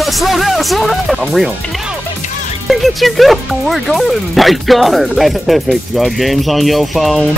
god, slow down, slow down! I'm real. No! Look at you go! Oh, we're going! My god! That's perfect. Got games on your phone?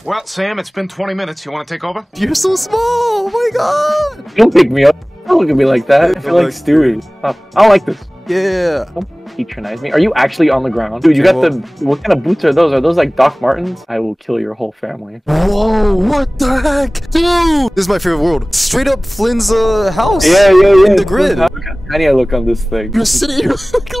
Well, Sam, it's been 20 minutes. You want to take over? You're so small! Oh my god! Don't pick me up. Don't look at me like that. I feel like Stewie. I don't like this. Yeah. Don't patronize me. Are you actually on the ground? Dude, you Okay, got the. What kind of boots are those? Are those like Doc Martens? I will kill your whole family. Whoa, what the heck? Dude! This is my favorite world. Straight up Flynn's uh, house. Yeah, yeah, yeah. In the grid. Look how tiny I look on this thing. You're sitting here looking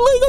like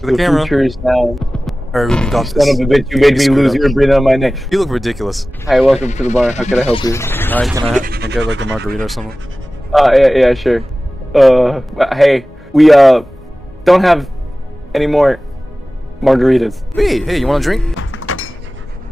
the the camera. future is now. Alright, we got Son of a bitch, you made me lose up. your breathing on my neck. You look ridiculous. Hi, welcome to the bar. How can I help you? Alright, can I, can I get like a margarita or something? Uh, yeah, yeah, sure. Uh, hey, we, uh, don't have any more margaritas. Hey, hey, you want a drink?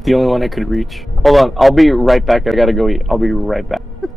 The only one I could reach. Hold on, I'll be right back. I gotta go eat. I'll be right back.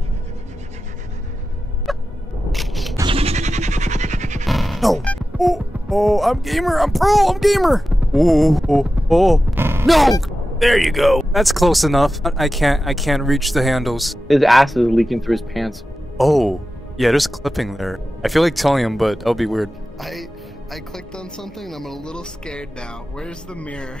No. Oh, oh, I'm gamer. I'm pro. I'm gamer. Oh, oh, oh. No. There you go. That's close enough. I can't. I can't reach the handles. His ass is leaking through his pants. Oh, yeah. There's clipping there. I feel like telling him, but that'll be weird. I I clicked on something and I'm a little scared now. Where's the mirror?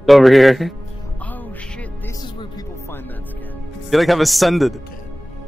It's over here. Oh shit, this is where people find that skin. You like have ascended.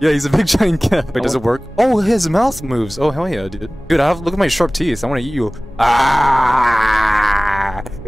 Yeah, he's a big giant cat. Wait, does it work? Oh, his mouth moves. Oh, hell yeah, dude. Dude, I have, look at my sharp teeth. I want to eat you. Ah!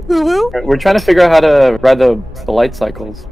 We're trying to figure out how to ride the, the light cycles.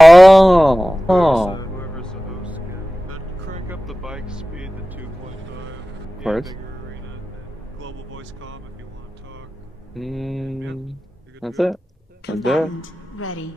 Oh. Oh. Whoever's course. Bigger arena, and global voice comm if you want to talk. Mm, You're that's to go. it. That's it. Ready.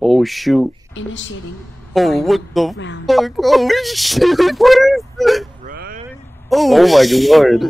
Oh shoot. Initiating. Oh, what the round. fuck? Oh, shit. What is this? Right? Oh, Oh my shit. lord.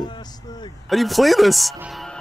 How do you play this?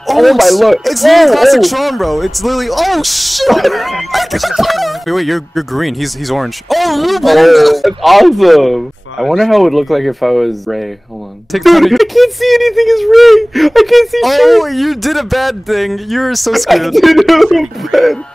Oh my lord. It's Oh, literally classic oh. Tron, bro. It's literally. Oh shit! wait, wait. You're you're green. He's he's orange. Oh, Ruben. Oh, that's awesome. I wonder how it would look like if I was Ray. Hold on. Take Dude, I can't see anything as Ray. I can't see Oh, you did a bad thing. You're so shit. I screwed. did it, man.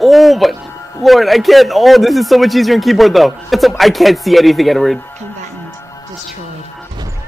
Oh my lord, I can't. Oh, this is so much easier on keyboard though. That's a, I can't see anything, Edward. Combatant destroyed.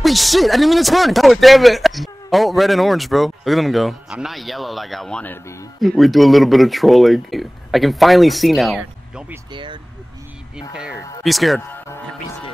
Wait, shit! I didn't mean to turn. Oh damn it. Oh, red and orange, bro. Look at them go. I'm not yellow like I wanted to be. We do a little bit of trolling. I can finally see now. Don't be scared. Be impaired. Be scared. Be scared.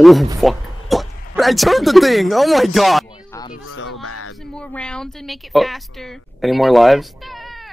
You scared yet? Oh fuck. I turned the thing. Oh my god. I'm so bad. Some more rounds and make it Oh. faster. Any more lives?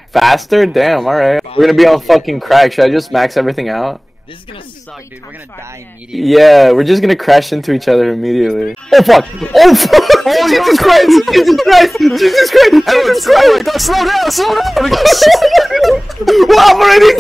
Faster? Damn, alright. We're gonna be on fucking crack. Should I just max everything out? This is gonna suck, dude. We're gonna die immediately. Yeah, we're just gonna crash into each other immediately. Oh fuck! Oh fuck! Oh, Jesus Christ! Jesus Christ! Jesus Christ! Everyone, Jesus slow, oh my Christ! god, slow down, slow down. Wow, already!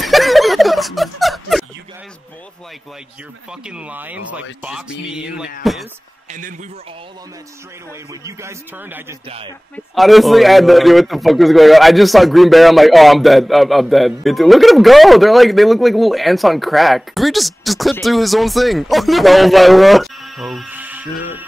You like like your fucking lines Oh, like it's just boxed me me in you like this, and then we were all on that straightaway. And when you guys turned, I just died. Honestly, Oh, I had no no. idea what the fuck was going on. I just saw Green Bear. I'm like, oh, I'm dead. I'm, I'm dead. It- Look at him go. They're like, they look like little ants on crack. Green just just clipped through his own thing. Oh no. Oh my lord. Oh shit.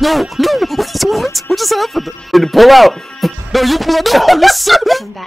No, no, what, what, what just happened? Dude, Pull out. No, you pull out! No, you said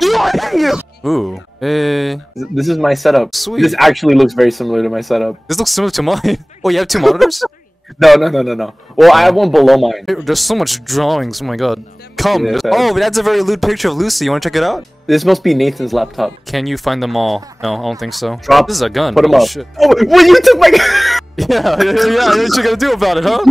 you I hate you. Ooh, hey, This is my setup. Sweet. This actually looks very similar to my setup. this looks similar to mine. Oh, you have two monitors? No, no, no, no, no. Well, I have one below mine. There's so much drawings. Oh my god. Come. Yeah. Oh, that's a very lewd picture of Lucy. You want to check it out? This must be Nathan's laptop. Can you find them all? No, I don't think so. Drop- This is a gun. Put him oh, up. Shit. Oh, well, you took my. Yeah, yeah, yeah, yeah. What you gonna do about it, huh?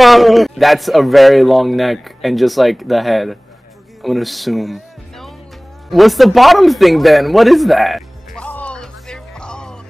Uh, That's a very long neck and just like the head. I'm gonna assume. No. What's the bottom thing then? What is that? Balls. They're balls.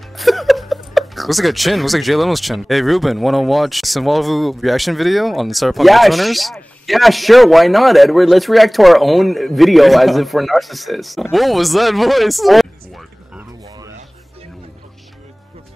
Looks like a chin. Looks like Jay Leno's chin. Hey, Ruben, wanna watch Synthwavu reaction video on Cyberpunk Yeah, Edge Runners? sh- yeah, sure. Why not, Edward? Let's react to our own video as if we're narcissists. What was that voice? Oh.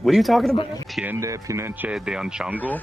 What are you talking about? Tiende pinche de Anchango.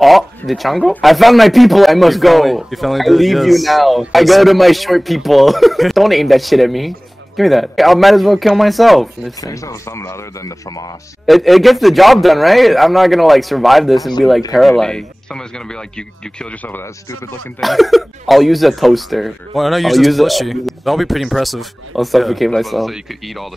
Oh, the Chango? I found my people. I must go. finally- you finally I leave yes. you now. I go to my short people. Don't aim that shit at me. Give me that. I might as well kill myself. This thing. something other than the FAMAS. It, it gets the job done, right? I'm not gonna like survive this and be like paralyzed. Somebody's gonna be like, you you killed yourself with that stupid looking thing. I'll use a toaster. Why not I'll use this use it- plushie? That'll be pretty impressive. I'll suffocate So myself. So you could eat all the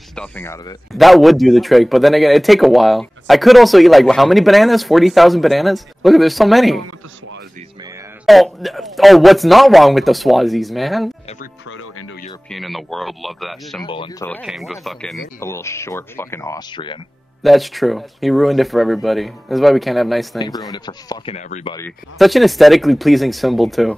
stuffing out of it. That would do the trick, but then again, it'd take a while. I could also eat like how many bananas? Forty thousand bananas? Look, there's so many. With the Swazis, man. Oh, oh, what's not wrong with the Swazis, man? Every proto-Indo-European in the world loved that symbol until it came to fucking a little short fucking Austrian. That's true. He ruined it for everybody. That's why we can't have nice things. He things. ruined it for fucking everybody. Such an aesthetically pleasing symbol too.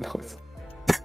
No, it's-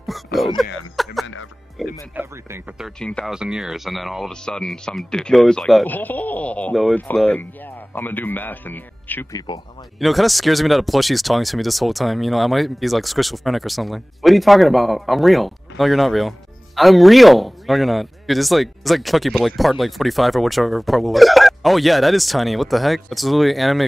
Oh man, it meant every, it meant everything for thirteen thousand years, and then all of a sudden, some dickhead's No, it's like, not. "Oh, No, it's fucking, I'm gonna do meth and shoot people." You know, it kind of scares me that a plushie's talking to me this whole time. You know, I might be like schizophrenic or something. What are you talking about? I'm real. No, you're not real. I'm real. No, you're not. Dude, it's like it's like Chucky, but like part like 45 or whichever part was. Oh yeah, that is tiny. What the heck? That's literally an anime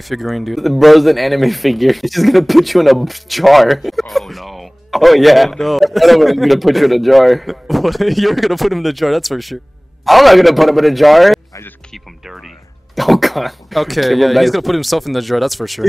figurine, dude. The bro's an anime figure. He's just gonna put you in a jar. Oh no. Oh yeah. No, I know I'm gonna put you in a jar. you're gonna put him in the jar. That's for sure. I'm not gonna put him in a jar. I just keep him dirty. Oh god. Okay, Okay, well, yeah, he's gonna put himself in the jar. That's for sure.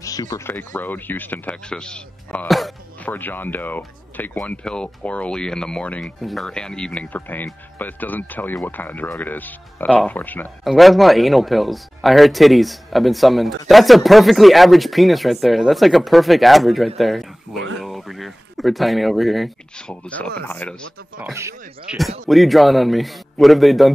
Super fake road, Houston, Texas. Uh, for John Doe. Take one pill orally in the morning hmm. or and evening for pain, but it doesn't tell you what kind of drug it is. That's Oh. unfortunate. I'm glad it's not anal pills. I heard titties. I've been summoned. That's a perfectly average penis right there. That's like a perfect average right there. Lay low over here. We're tiny over here. Just hold this up and hide us. What the Oh fuck shit. are you doing, What are you drawing on me? What have they done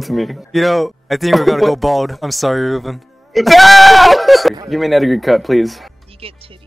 to me? You know, I think we're gonna go bald. I'm sorry, Ruben. Give me an Edgar cut, please. You get titties.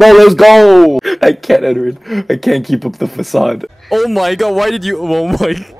Bro, let's go! I can't, Edward. I can't keep up the facade. Oh my god, why did you? Oh my.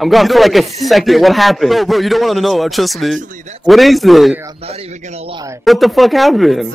I'm gone You for know- like a second. What happened? Bro, bro, you don't want to know. uh, Trust me. Actually, What is this? I'm not even gonna lie. What the fuck happened?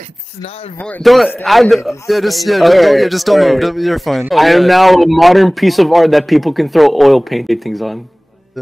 It's not important. Don't- I- Yeah, just yeah, there. just, Okay, don't, yeah, just don't move. You're fine. I am now a modern piece of art that people can throw oil paintings on.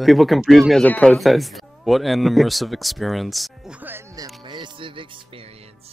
People can bruise me as a protest. What an immersive experience.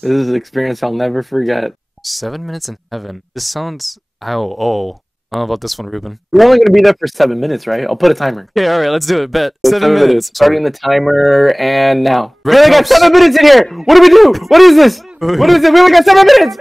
This is an experience I'll never forget. Seven minutes in heaven. This sounds. Oh, oh. I don't know about this one, Ruben. We're only gonna be there for seven minutes, right? I'll put a timer. Okay, all right, let's do it. Bet seven, minutes. Starting the timer and now. Red we only got seven minutes in here. What do we do? What is this? What is it? We only got seven minutes.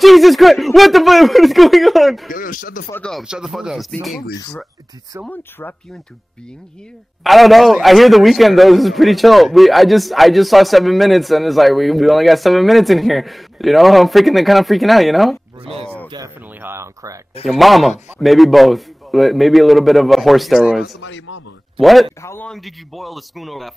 Jesus Christ! What the fuck? What is going on? Yo, yo, shut the fuck up. Shut the fuck up. Speak English. did someone trap you into being here? I don't know. I hear the Weeknd though. This is pretty chill. We, I just, I just saw seven minutes, and it's like we, we only got seven minutes in here. You know, I'm freaking, kind of freaking out. You know, Oh, definitely high on crack. your mama, maybe both, maybe a little bit of a horse steroids. Somebody, mama. What? How long did you boil the spoon over that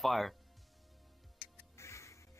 fire?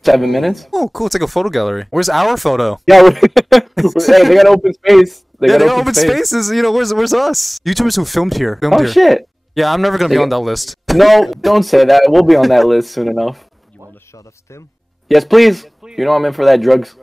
Seven minutes? Oh, cool. It's like a photo gallery. Where's our photo? Yeah. we- hey, they got open space. They yeah, got they open, open space. spaces. You know, where's where's us? YouTubers who filmed here. Filmed Oh here. shit! Yeah, I'm never gonna They be got- on that list. No, don't say that. We'll be on that list soon enough. You want a shot of stim? Yes, please. You know I'm in for that drugs.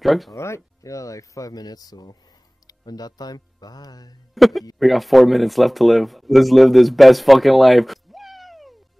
Drugs? Alright. Yeah, like five minutes, so. In that time, bye. We got four minutes left to live. Let's live this best fucking life.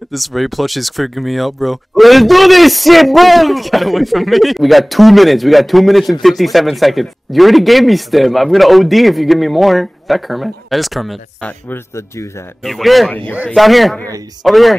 This Ray plush is freaking me out, bro. Let's do this shit, bro! Get away from me. We got two minutes. We got two minutes and 57 seconds. You already gave me stim. I'm gonna OD if you give me more. Is that Kermit? That is Kermit. where's the juice at? Here! Down here! Over here!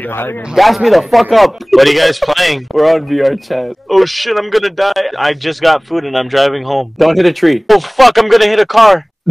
Gas me the fuck up! What are you guys playing? We're on VR chat. Oh shit, I'm gonna die. I just got food and I'm driving home. Don't hit a tree. Oh fuck, I'm gonna hit a car.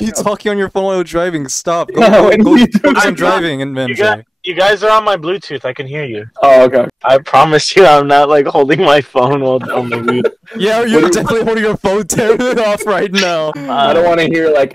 You talking on your phone while driving? Stop. Go, No, go, when go you do focus that- driving and You, Benji. got, you guys are on my Bluetooth. I can hear you. Oh, okay. I promise you, I'm not like holding my phone while on the mute. Yeah, you're definitely holding your phone. Tearing it off right now. I don't want to hear like.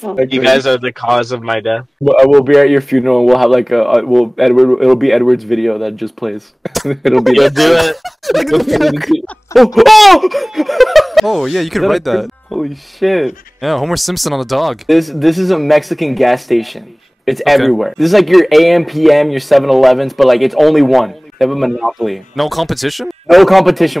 like You guys are the cause of my death. Well, I will be at your funeral. and We'll have like a, a we'll Edward. It'll be Edward's video that just plays. it'll be. You'll do it. Oh, oh! Oh yeah, you could write that. Holy shit! Yeah, Homer Simpson on the dog. This this is a Mexican gas station. It's everywhere. This is like your AM, PM, your 7-Elevens, but like it's only one. They have a monopoly. No competition. No competition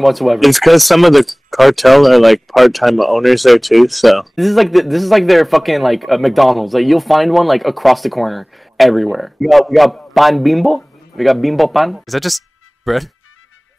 whatsoever. It's because some of the cartel are like part-time owners there too. So This is like the, this is like their fucking like uh, McDonald's. Like you'll find one like across the corner, everywhere. We got we got pan bimbo. We got bimbo pan. Is that just bread?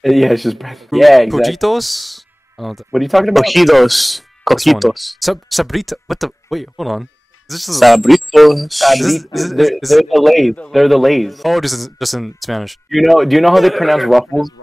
Uh, Yeah, it's just bread. Yeah, exactly. Cojitos. Oh, th- What are you talking about? cojitos, this one. cojitos, Sab- Sabrita. What the? Wait, hold on. Is this just? sabritos. Is this- these- they're, is- they're the lays. They're the lays. Oh, just in, just in Spanish. Do you know? Do you know how they pronounce ruffles? Do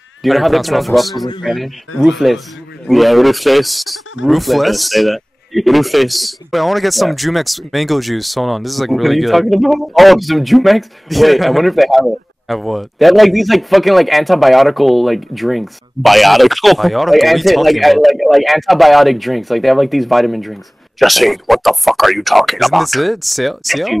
Do you know How how they pronounce pronounce Ruffles in Spanish? Ruthless. Yeah, Ruthless. Roofless? Say that. Ruthless. Wait, I want to get some Jumex mango juice. Hold on, this is like What are really you good. talking about? Oh, some Jumex. Wait, I wonder if they have it. Have what? They have like these like fucking like antibiotical like drinks. Biotical. Biotic? Like, what are anti- talking like, like like antibiotic drinks. Like they have like these vitamin drinks. Jesse, what the fuck are you talking Isn't about? this it? Seal? Seal?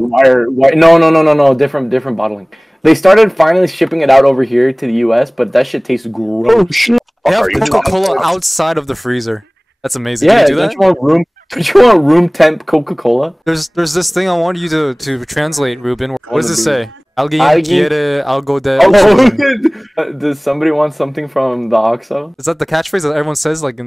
Why are- why- no, no, no, no, no. Different, different bottling. They started finally shipping it out over here to the U.S., but that shit tastes oh, gross. Oh shit. They have Coca Cola outside of the freezer. That's amazing. yeah, Can you do that? you want room? Don't you want room temp Coca Cola? There's there's this thing I want you to to translate, Ruben. What does it say? Alguien Alguien- quiere algo de. Oh, does somebody want something from the Oxxo? Is that the catchphrase that everyone says like in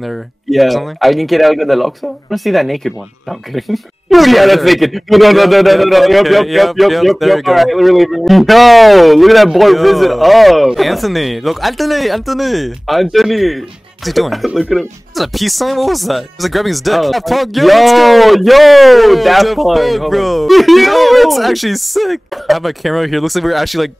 their Yeah. something? ¿Alguien quiere algo del Oxxo? I want to see that naked one. No, I'm kidding. Oh, yeah, that's naked. No, no, no, no, no, no, no. Yep, yep, yep, yep, yep, yep, yep, there you yep. go. Alright, we're leaving. Yo, look at that boy Yo. visit up. Anthony, look, Anthony, Anthony. Anthony. What's he doing? Look at him. Is a peace sign? What was that? He's like grabbing his dick. Oh, Daft Punk, yo, yo, yo, let's yo, Daft Daft Punk, Punk, bro. Yo, that's Yo. actually sick. I have my camera here. Looks like we're actually like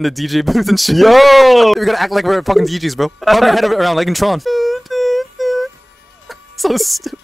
in the DJ booth and shit. Yo. we gotta act like we're fucking DJs, bro. Pop your head around like in Tron. so stupid.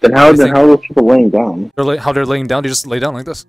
Then how then how are those people laying down? They're like how they're laying down. They just lay down like this,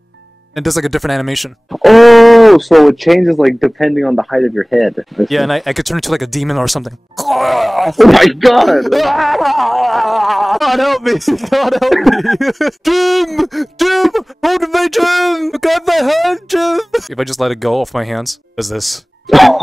and does like a different animation. Oh, so it changes like depending on the height of your head. I. Yeah, and I, I could turn into like a demon or something. Oh my god! God help me! God help me! Jim! Jim! Motivation! Got my hand, Jim! If I just let it go off my hands, does this? I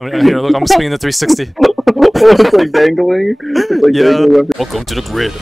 mean, here, look, I'm spinning the 360. it's like dangling. It's like Yeah. dangling Welcome to the grid.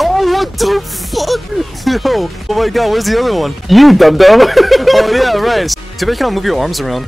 Oh, what the fuck? Yo! Oh my god, where's the other one? You dum dum. Oh yeah, right. Too bad you cannot move your arms around.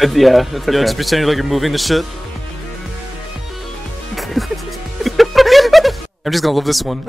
It's- yeah, it's okay. Yeah, just pretending like you're moving the shit. I'm just gonna love this one.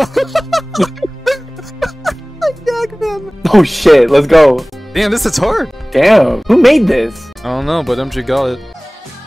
Oh shit, let's go. Damn, this is hard. Damn, who made this? I don't know, but MG got it.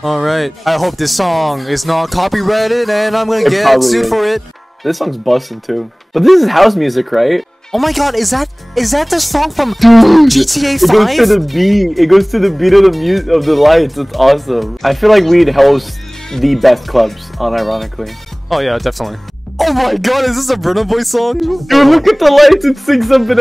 Alright, I hope this song is not copyrighted and I'm gonna It get sued is. for it. This song's busting too. But this is house music, right? Oh my god, is that is that the song from Dude, GTA It goes to the beat. It goes to the beat of the music of the lights. It's awesome. I feel like we'd host the best clubs, unironically. Oh yeah, definitely. Oh my god, is this a Burna Boy song? Dude, look at the lights. It syncs up and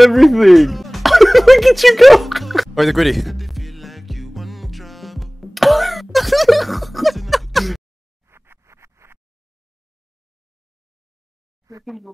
everything. look at you go. Or the gritty.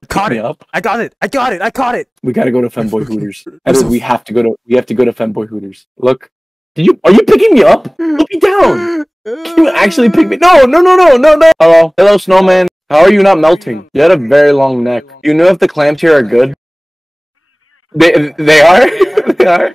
Caught me it. up. I got it. I got it. I caught it. We gotta go to Femboy Hooters. Edward, we have to go to. We have to go to Femboy Hooters. Look. Did you? Are you picking me up? Put me down. Can you actually pick me? No, no, no, no, no, no. Hello, hello, snowman. How are you not melting? You had a very long neck. You know if the clams here are good? They they are. they are.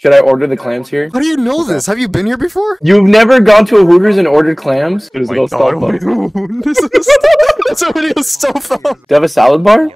Should I order the clams here? How do you know this? Have you been here before? You've never gone to a Hooters and ordered clams? There's Oh no my God, Starbucks. this is that's already a stuff up. Do you have a salad bar?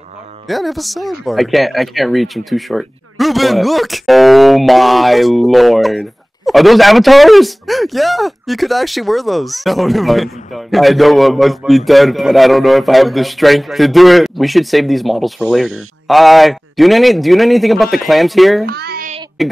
Yeah, they have a salad bar. I can't. I can't reach. I'm too short. Ruben, What? look. Oh my lord! Are those avatars? Yeah, you could actually wear those. No, I know what must be done, but I don't know if I have the strength to do it. We should save these models for later. Hi. Do you know any? Do you know anything about the clams here?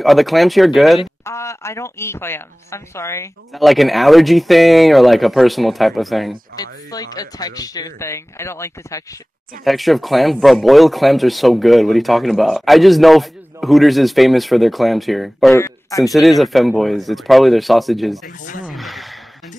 Are the clams here good? Uh, I don't eat clams. I'm sorry. Is that like an allergy thing or like a personal type of thing? It's like a texture thing. I don't like the texture. Texture of clams, bro. Boiled clams are so good. What are you talking about? I just know Hooters is famous for their clams here, or since it is a femboys, it's probably their sausages.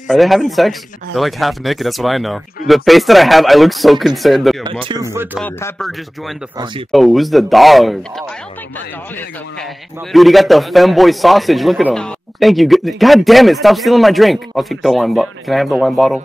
Are they having sex? They're like half naked. That's what I know. The face that I have, I look so concerned. The- A two foot tall pepper just joined the fun. oh, who's the dog? I don't think the dog is okay. Dude, he got the femboy sausage. Look at him. Thank you. God damn it! Stop stealing my drink. I'll take the wine bottle. Can I have the wine bottle?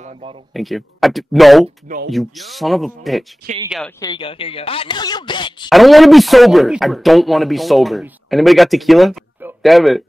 Thank you. I d- no, you son of a bitch. Here you go. Here you go. Here you go. Ah, no, you bitch! I don't want to be sober. I don't want to be sober. Anybody got tequila? Damn it.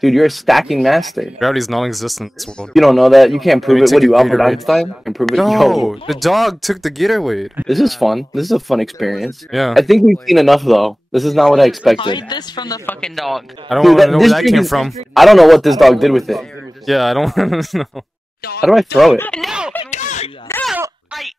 Dude, you're a stacking master. Gravity's non-existent in this world. You don't know that. You can't prove Let it. me What are take you, a Albert Gatorade. Einstein? Can prove it. No, Yo, the dog took the Gatorade. this is fun. This is a fun experience. Yeah. I think we've seen enough though. This is not what I expected. Hide this from the fucking dog. I don't Dude, that- know where that came is- from. I don't know what this dog did with it. Yeah, I don't know. How do I throw it? No! God! No!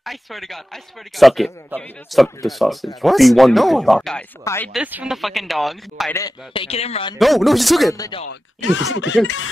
I, I swear to God. I swear to God. Suck it. Suck the sausage. What? Be one No. with the dog. Guys, hide this from the fucking dog. Hide it. Take it and run. No, no, he took it. the dog. wait,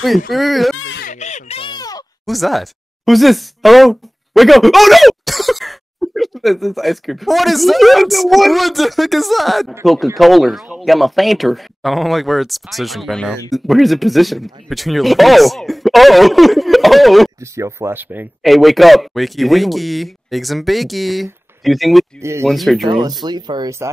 wait, wait, wait. No! Who's that? Who's this? Hello? Wake up! Oh no! this is ice cream. What is What that? what- What the heck is that? Coca Cola. Got my Fanta. I don't like where it's positioned right now. Where is it positioned? Between your oh. legs. Oh! Oh! Oh! Just yell flashbang. Hey, wake up! Wakey wakey. Eggs and bakey. Do you think we Yeah, once you her fell dream? asleep first. I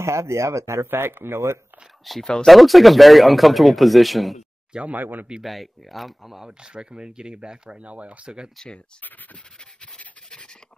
have the avatar. Matter of fact, you know what? She fell asleep. That looks like a very uncomfortable position. Y'all might want to be back. I'm, I'm, I would just recommend getting it back right now while y'all still got the chance.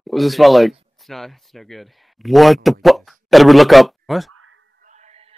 What does it smell like? It's not. It's no good. What the fuck? Edward, look up. What?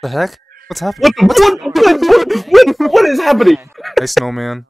The heck? What's happening? What, what, what, what, what, what is happening? Hey, snowman.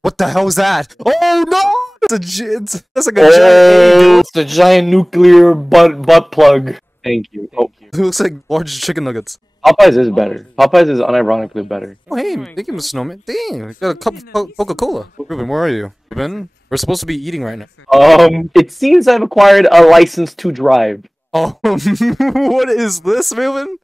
What the hell is that? Oh no! It's a gi- it's, that's like a Oh, giant it's a giant nuclear butt butt plug. Thank you. Oh, egg. It looks like large chicken nuggets. Popeyes is better. Popeyes is unironically better. Oh hey, thank you, Mr. Snowman. Dang, I got a cup of Coca Cola. Ruben, where are you? Ruben, we're supposed to be eating right now. Um, it seems I've acquired a license to drive. Oh, what is this, Ruben?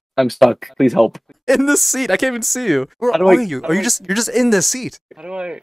I'm stuck. Please help. In the seat. I can't even see you. Where How do are I- you? Are you I- just you're just in the seat? How do I?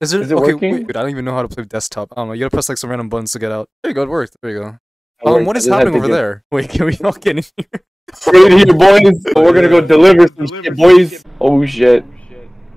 Is it, Is it okay? working? Wait, wait, I don't even know how to play desktop. I don't know. You gotta press like some random buttons to get out. There you go. It worked. There you go. It Um, worked. what I is just had happening over there? Wait, can we all get in here? We're in here, boys. We're gonna go deliver some shit, boys. Oh shit.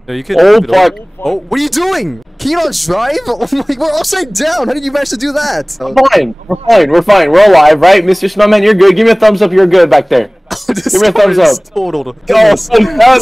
No, you could. Oh fuck. Oh, oh, what are you doing? Can you not drive? Oh my, we're upside down. How did you manage to do that? We're fine. We're fine. We're fine. We're alive, right, Mr. Snowman? You're good. Give me a thumbs up. You're good back there. Give me a thumbs up. Totaled. Oh, thumbs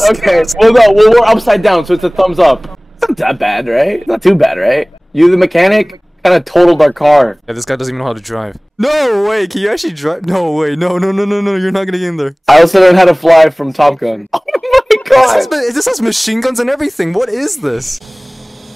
okay. Well, no. Well, we're upside down, so it's a thumbs up. It's not that bad, right? It's not too bad, right? You, the mechanic, kind of totaled our car. Yeah, this guy doesn't even know how to drive. No way. Can you actually drive? No way. No, no, no, no, no. You're not gonna get in there. I also learned how to fly from Top Gun. Oh My This, has, this has machine guns and everything. What is this?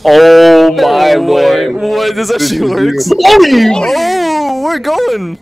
Oh my No way. lord! What? This actually is works. Oh, we're going.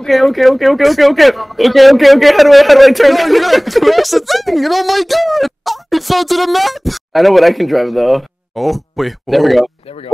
Okay, okay, okay, okay, okay, okay, okay, okay, okay. How do I, how do I turn? No, you're gonna crash the thing. Oh my god. I fell to the map. I know what I can drive though. Oh wait. There we go. There we go.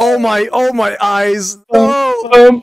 Oh my. Oh my eyes. Oh. Bum,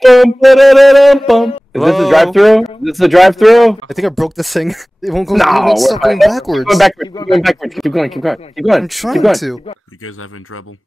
bum, Is this Hello? a drive-through? Is this a drive-through? I think I broke this thing. It won't go. No, it won't stop going backwards. Going backwards. Keep going backwards. Keep going. Keep going. Keep going. I'm trying keep going. to. You guys having trouble?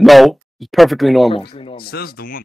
No, it's perfectly normal. Says the one.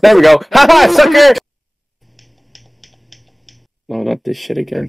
There we go. Haha, sucker! No, not this shit again.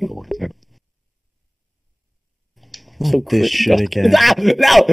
So This shit again. No!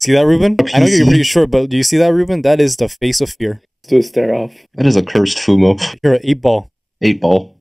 See that, Ruben? I know you're pretty short, but do you see that, Ruben? That is the face of fear. Do a stare off. That is a cursed Fumo. You're an eight ball. Eight ball.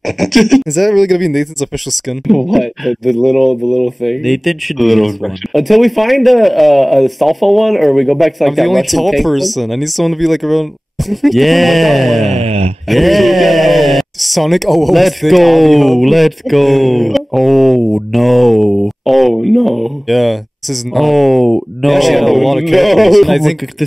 Is that really gonna be Nathan's official skin? What? The, the little, the little thing. Nathan should be Little- this one. Until we find a a, a Salfa one, or we go back to like I'm the that only Russian tall tank one? person. I need someone to be like around. Yeah. Yeah. Sonic. Oh, oh Let's go. Let's go. Oh no. Oh no! Yeah, this is. Not... Oh no. Actually a lot of no. I think look at the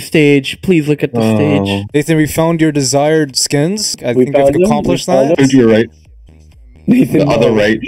stage. Please look at the Oh. stage. Nathan, we found your desired skins. I We think we've them? accomplished We that. them? To your right. Nathan, The other no. right.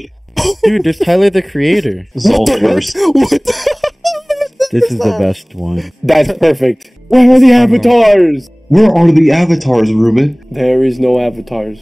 Dude, just highlight the creator. This is all first. What the- This is the best one. That's perfect. Where are the avatars? Where are the avatars, Ruben? There is no avatars.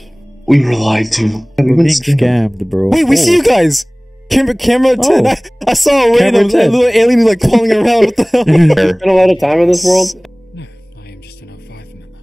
We were lied to. We're being scammed, bro. Wait, we see you guys. Camera, camera Oh. 10. I, I saw a random 10. little alien like crawling around. What the hell? Spent a lot of time in this world. No, I am just an 05 member.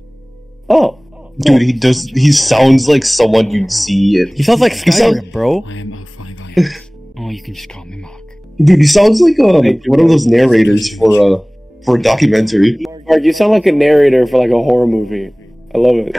Oh, Dude, he does. He sounds like someone you'd see. He sounds like He sounds- Skyrim, bro. I am 05 IX. or you can just call me Mark. Dude, he sounds like um, one of those narrators for uh for a documentary. Mark, you sound like a narrator for like a horror movie. I love it.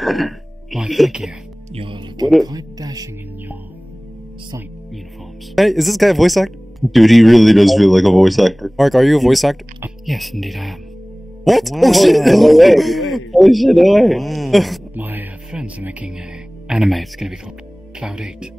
Why, thank you. You're What looking a- quite dashing in your site uniforms. Hey, is this guy a voice actor? Dude, he really does feel like a voice actor. Mark, are you a voice actor? Yes, indeed I am. What? Wow. Oh shit! No way. Holy shit, no way. Wow. My uh, friends are making a anime. It's going to be called Cloud 8.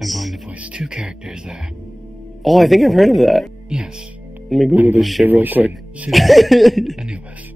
I'm going to voice two characters there. Oh, I think I've heard of that. Yes. Let me Google this shit real quick. Anubis.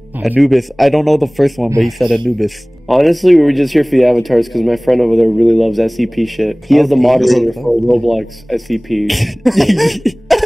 Hmm. Anubis. I don't know the first one, but he said hmm. Anubis. Honestly, we were just here for the avatars because my friend over there really loves SCP shit. He is the moderator for Roblox SCP.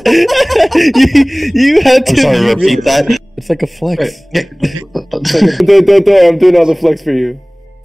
you, you had to. I'm sorry, repeat that. It's like a flex. don't, don't, don't, I'm doing all the flex for you.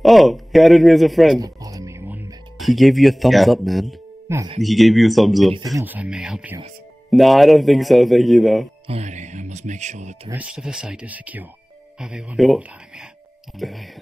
Oh, he added me as a friend. Bother me one bit. He gave you a thumbs Yeah. up, man. Now he gave you a thumbs up. anything else I may help you with? No, I don't think so. Thank you though. Alrighty, I must make sure that the rest of the site is secure. Have a wonderful time, yeah. On my way.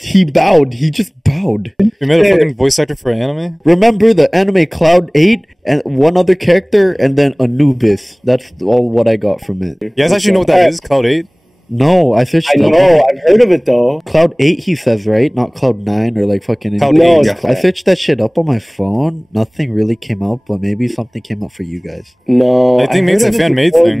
He bowed. He just bowed. We made a fucking voice actor for anime. Remember the anime Cloud 8 and one other character and then Anubis. That's all what I got from it. You guys actually know what that is? Cloud Eight. No, I searched I up- know. I've heard of it though. Cloud 8 he says, right? Not Cloud 9 or like fucking Cloud No, 8. I searched that shit up on my phone. Nothing really came out, but maybe something came up for you guys. No, I think maybe it's a fan-made thing.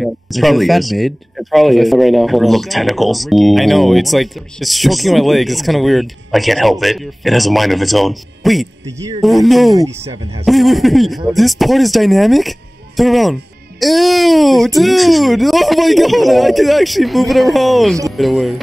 though. Is It probably fan made? It probably is right now. Hold on. Look, tentacles. I know. It's like it's choking my legs. It's kind of weird. I can't help it. It has a mind of its own. Wait. The year Oh no! has Wait, wait, wait! This part is dynamic. Turn around. Ew, dude! Oh my god! I can actually move it around. Get away.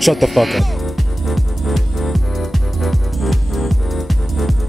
Shut the fuck up.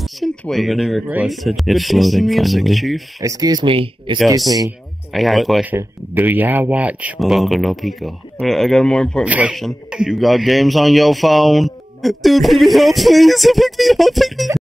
Synthwave. gonna right? request it. It's loading music, finally. Chief. Excuse me. Excuse Yes. me. I got What? a question. Do y'all watch Um, Boku no Pico? I got a more important question. You got games on your phone? Dude, pick me up, please. Pick me up. Pick me up.